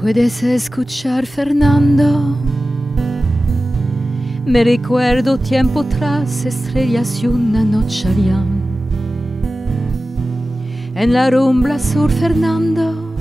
Puedes escuchar, Fernando. Me recuerdo tiempo tras estrellas y una noche allá. En la rumbla sur, Fernando.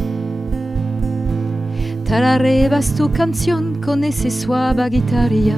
Tararebas tu canción con ese suave guitarra.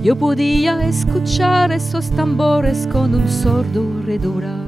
Yo podía escuchar esos tambores con un sordo redorar.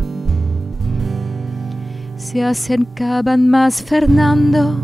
Se acercaban más, Fernando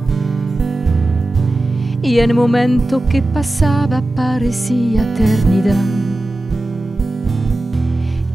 y el momento que pasaba parecía eternidad.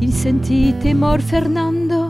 Y sentí temor, Fernando,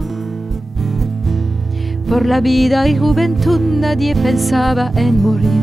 por la vida y juventud nadie pensaba en morir.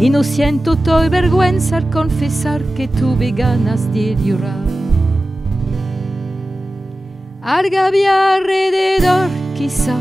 Y no siento toda vergüenza al confesar que tuve ganas de llorar. Algo alrededor, quizá,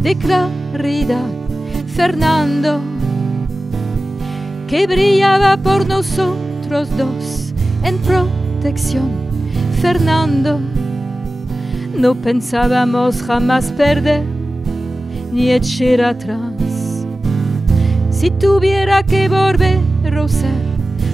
de claridad, Fernando que brillaba por nosotros dos en protección. Fernando, no pensábamos jamás perder ni echar atrás. Si tuviera que volver, Roser,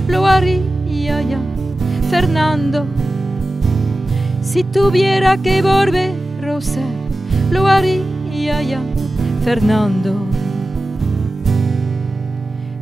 lo haría ya. Fernando, si tuviera que volver, Roser, lo haría ya. Fernando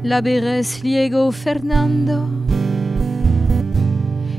la verás Diego Fernando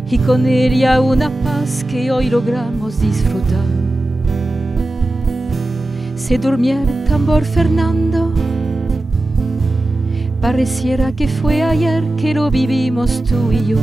y con ella una paz que hoy logramos disfrutar. Se durmió el tambor Fernando, pareciera que fue ayer que lo vivimos tú y yo.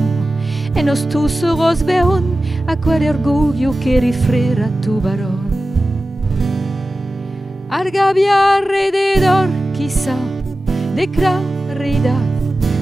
En los tus ojos veo aquel orgullo que refrera tu varón. Algo había alrededor, quizá, de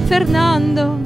Fernando,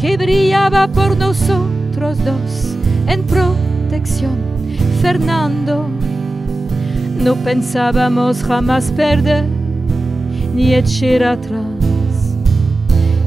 que brillaba por nosotros dos en protección. Fernando, no pensábamos jamás perder ni echar atrás.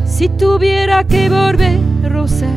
Si tuviera que volver, Roser,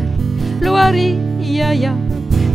lo haría ya.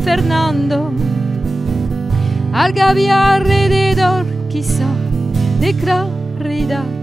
Fernando, algo había alrededor, quizá, de claridad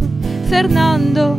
Fernando,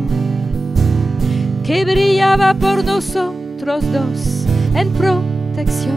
que brillaba por nosotros dos en protección.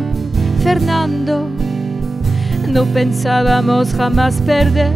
Fernando, no pensábamos jamás perder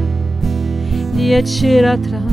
ni echar atrás.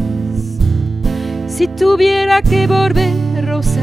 Si tuviera que volver, Roser,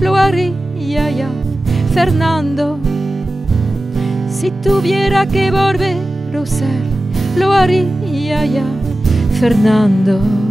lo haría ya. Fernando, si tuviera que volver, Roser, lo haría ya. Fernando.